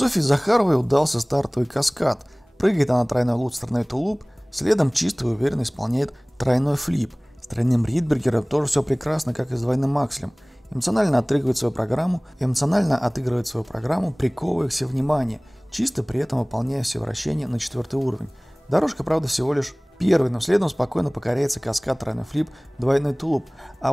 Софье Захаровой удался стартовый каскад. Прыгает она тройной лут стороной тулуп, следом чисто и уверенно исполняет тройной флип. С тройным Ридбергером тоже все прекрасно, как и с двойным акселем. Эмоционально отрыгивает свою программу, эмоционально отыгрывает свою программу, приковывая все внимание, чисто при этом выполняя все вращения на четвертый уровень. Дорожка, правда, всего лишь первый, но следом спокойно покоряется каскад тройной флип, двойной тулуп. А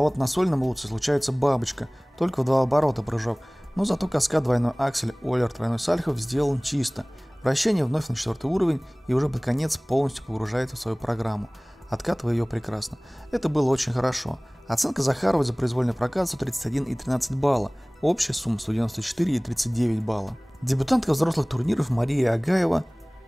вот на сольном луце случается бабочка, только в два оборота прыжок. Но зато каскад двойной аксель, Олер тройной сальхов сделан чисто. Вращение вновь на четвертый уровень и уже под конец полностью погружается в свою программу откатывая ее прекрасно. Это было очень хорошо. Оценка Захаровой за произвольный прокат 131 и 13 балла. Общая сумма 194 и 39 балла. Дебютантка взрослых турниров Мария Агаева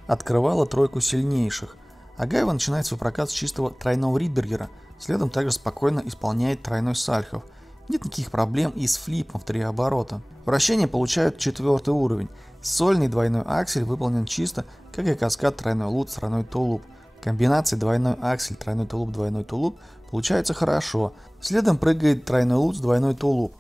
открывала тройку сильнейших. Агаева начинает свой прокат с чистого тройного Ридбергера, следом также спокойно исполняет тройной Сальхов. Нет никаких проблем и с флипом в три оборота. Вращение получают четвертый уровень. Сольный двойной аксель выполнен чисто, как и каскад тройной лут с тройной тулуп. Комбинации двойной аксель, тройной тулуп, двойной тулуп получается хорошо. Следом прыгает тройной лут с двойной тулуп.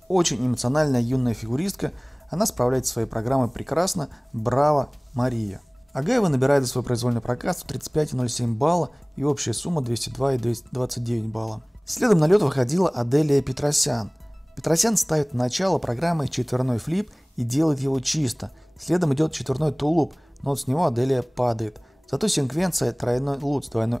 Очень эмоциональная юная фигуристка, она справляется своей программой прекрасно. Браво, Мария! Агаева набирает за свой произвольный прокат 35,07 балла и общая сумма 202 и 229 балла. Следом на лед выходила Аделия Петросян. Петросян ставит начало программы четверной флип и делает его чисто. Следом идет четверной тулуп, но с него Аделия падает – Зато секвенция тройной лут с двойной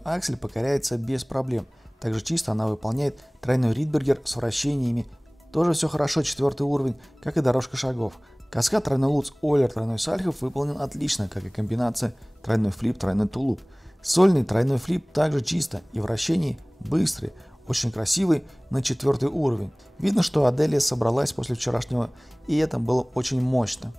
аксель покоряется без проблем. Также чисто она выполняет тройной ридбергер с вращениями. Тоже все хорошо, четвертый уровень, как и дорожка шагов. Каскад тройной лут с Олер тройной сальхов выполнен отлично, как и комбинация тройной флип, тройной тулуп. Сольный тройной флип также чисто и вращения быстрые, очень красивый, на четвертый уровень. Видно, что Аделия собралась после вчерашнего, и это было очень мощно.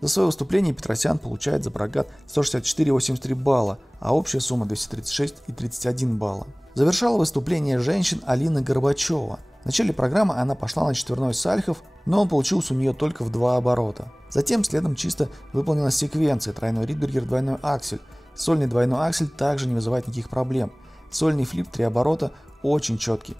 За свое выступление Петросян получает за прокат 164,83 балла, а общая сумма 236,31 балла. Завершала выступление женщин Алина Горбачева. В начале программы она пошла на четверной Сальхов, но он получился у нее только в два оборота. Затем следом чисто выполнена секвенция тройной Ридбергер двойной аксель. Сольный двойной аксель также не вызывает никаких проблем. Сольный флип три оборота очень четкий,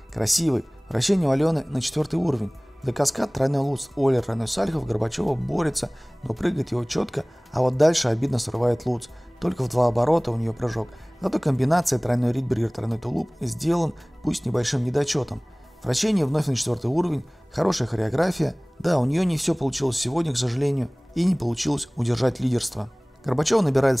красивый. Вращение у Алены на четвертый уровень. До каскад тройной луц Оля тройной Сальхов Горбачева борется, но прыгает его четко, а вот дальше обидно срывает луц. Только в два оборота у нее прыжок. Зато комбинация тройной Ридбергер тройной тулуп сделан, пусть небольшим недочетом. Вращение вновь на четвертый уровень, хорошая хореография. Да, у нее не все получилось сегодня, к сожалению, и не получилось удержать лидерство. Горбачева набирает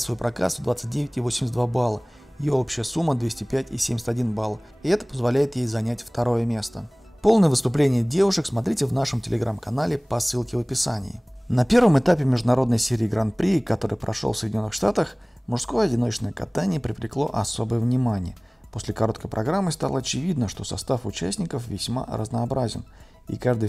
свой проказ в 29,82 балла ее общая сумма 205,71 балл, и это позволяет ей занять второе место. Полное выступление девушек смотрите в нашем телеграм-канале по ссылке в описании. На первом этапе международной серии Гран-при, который прошел в Соединенных Штатах, мужское одиночное катание привлекло особое внимание. После короткой программы стало очевидно, что состав участников весьма разнообразен, и каждый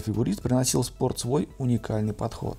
фигурист приносил в спорт свой уникальный подход.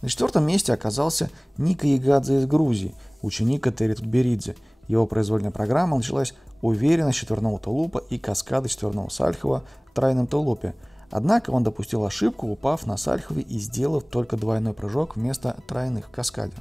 На четвертом месте оказался Ника Ягадзе из Грузии, ученик Этери Тутберидзе – его произвольная программа началась уверенно с четверного тулупа и каскада четверного Сальхова в тройном тулупе. Однако он допустил ошибку, упав на Сальхове и сделав только двойной прыжок вместо тройных в каскаде.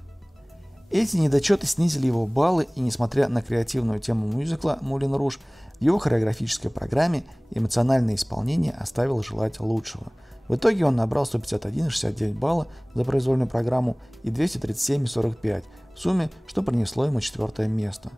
Эти недочеты снизили его баллы, и несмотря на креативную тему мюзикла «Мулин Руж», в его хореографической программе эмоциональное исполнение оставило желать лучшего. В итоге он набрал 151,69 балла за произвольную программу и 237,45 в сумме, что принесло ему четвертое место.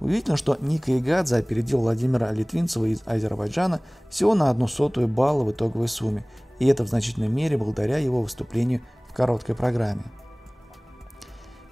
Удивительно, что Ника Игадзе опередил Владимира Литвинцева из Азербайджана всего на одну сотую балла в итоговой сумме, и это в значительной мере благодаря его выступлению в короткой программе.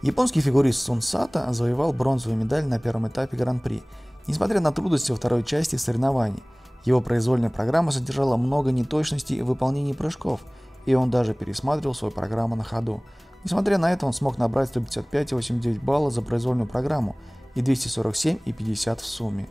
Японский фигурист Сун Сата завоевал бронзовую медаль на первом этапе Гран-при, несмотря на трудности во второй части соревнований. Его произвольная программа содержала много неточностей в выполнении прыжков, и он даже пересматривал свою программу на ходу – Несмотря на это, он смог набрать 155,89 балла за произвольную программу и 247,50 в сумме.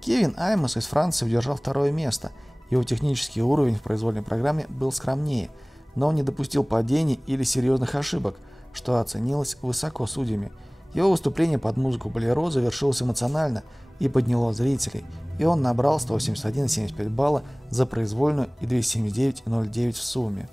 Кевин Аймос из Франции удержал второе место. Его технический уровень в произвольной программе был скромнее, но он не допустил падений или серьезных ошибок, что оценилось высоко судьями. Его выступление под музыку Болеро завершилось эмоционально и подняло зрителей, и он набрал 181,75 балла за произвольную и 279,09 в сумме.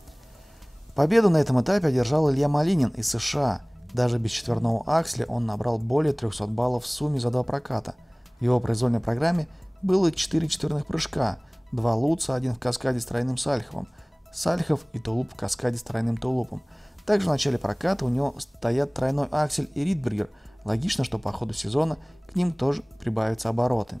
Победу на этом этапе одержал Илья Малинин из США. Даже без четверного акселя он набрал более 300 баллов в сумме за два проката. В его произвольной программе было 4 четверных прыжка, 2 луца, один в каскаде с тройным сальховым, сальхов и тулуп в каскаде с тройным тулупом. Также в начале проката у него стоят тройной аксель и ридбергер. Логично, что по ходу сезона к ним тоже прибавятся обороты.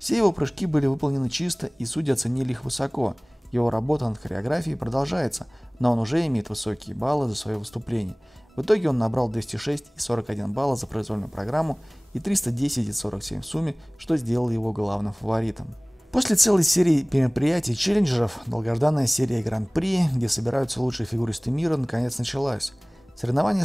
Все его прыжки были выполнены чисто и судьи оценили их высоко. Его работа над хореографией продолжается, но он уже имеет высокие баллы за свое выступление. В итоге он набрал 206 и 41 балла за произвольную программу и 310 и 47 в сумме, что сделало его главным фаворитом. После целой серии мероприятий челленджеров, долгожданная серия Гран-при, где собираются лучшие фигуристы мира, наконец началась. Соревнования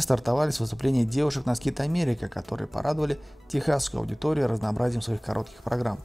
стартовали с выступления девушек на Скит Америка, которые порадовали техасскую аудиторию разнообразием своих коротких программ.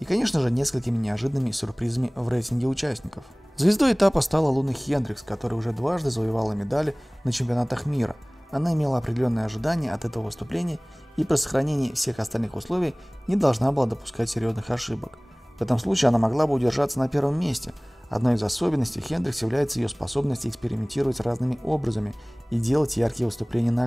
И, конечно же, несколькими неожиданными сюрпризами в рейтинге участников. Звездой этапа стала Луна Хендрикс, которая уже дважды завоевала медали на чемпионатах мира. Она имела определенные ожидания от этого выступления и при сохранении всех остальных условий не должна была допускать серьезных ошибок. В этом случае она могла бы удержаться на первом месте. Одной из особенностей Хендрикс является ее способность экспериментировать разными образами и делать яркие выступления на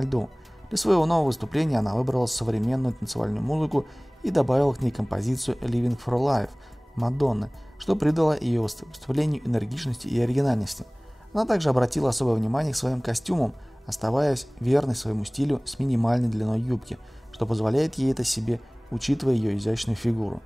льду. Для своего нового выступления она выбрала современную танцевальную музыку и добавила к ней композицию Living for Life Мадонны, что придало ее выступлению энергичности и оригинальности. Она также обратила особое внимание к своим костюмам, оставаясь верной своему стилю с минимальной длиной юбки, что позволяет ей это себе, учитывая ее изящную фигуру.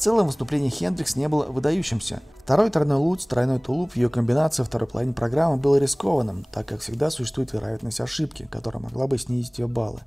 В целом выступление Хендрикс не было выдающимся. Второй тройной лут, тройной тулуп в ее комбинации второй половины программы было рискованным, так как всегда существует вероятность ошибки, которая могла бы снизить ее баллы.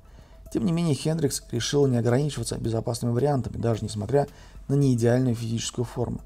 Тем не менее, Хендрикс решил не ограничиваться безопасными вариантами, даже несмотря на неидеальную физическую форму.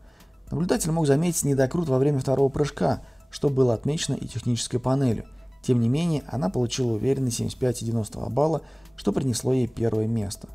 Наблюдатель мог заметить недокрут во время второго прыжка, что было отмечено и технической панелью. Тем не менее, она получила уверенный 75,92 балла, что принесло ей первое место.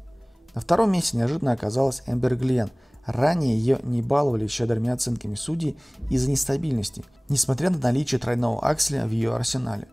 На втором месте неожиданно оказалась Эмбер Глен – Ранее ее не баловали щедрыми оценками судей из-за нестабильности, несмотря на наличие тройного акселя в ее арсенале.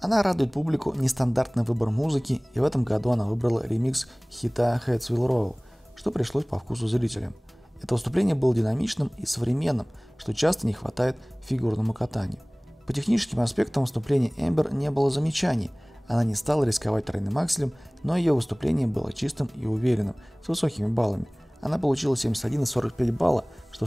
Она радует публику нестандартный выбор музыки, и в этом году она выбрала ремикс хита Heads Will Roll, что пришлось по вкусу зрителям. Это выступление было динамичным и современным, что часто не хватает фигурному катанию. По техническим аспектам выступления Эмбер не было замечаний, она не стала рисковать тройным акселем, но ее выступление было чистым и уверенным, с высокими баллами, она получила 71,45 балла, что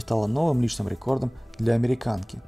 стало новым личным рекордом для американки.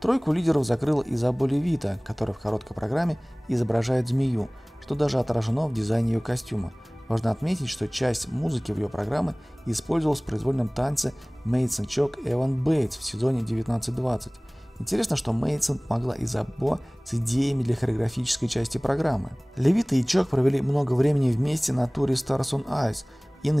Тройку лидеров закрыла Изабелла Вита, которая в короткой программе изображает змею, что даже отражено в дизайне ее костюма. Важно отметить, что часть музыки в ее программе использовалась в произвольном танце Мейсон Чок Эван Бейтс в сезоне 1920. Интересно, что Мейсон помогла Изабо с идеями для хореографической части программы. Левита и Чок провели много времени вместе на туре Stars on Ice, и на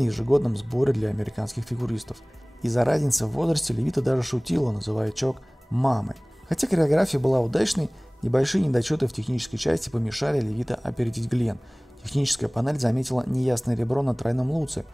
ежегодном сборе для американских фигуристов. Из-за разницы в возрасте Левита даже шутила, называя Чок «мамой». Хотя хореография была удачной, небольшие недочеты в технической части помешали Левита опередить Глен. Техническая панель заметила неясное ребро на тройном луце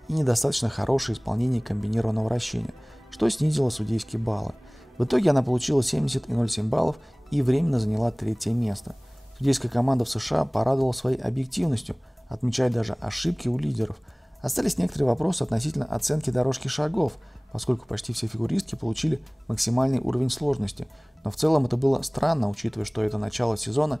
и недостаточно хорошее исполнение комбинированного вращения, что снизило судейские баллы. В итоге она получила 70,07 баллов и временно заняла третье место. Судейская команда в США порадовала своей объективностью, отмечая даже ошибки у лидеров – Остались некоторые вопросы относительно оценки дорожки шагов, поскольку почти все фигуристки получили максимальный уровень сложности. Но в целом это было странно, учитывая, что это начало сезона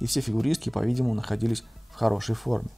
и все фигуристки, по-видимому, находились в хорошей форме.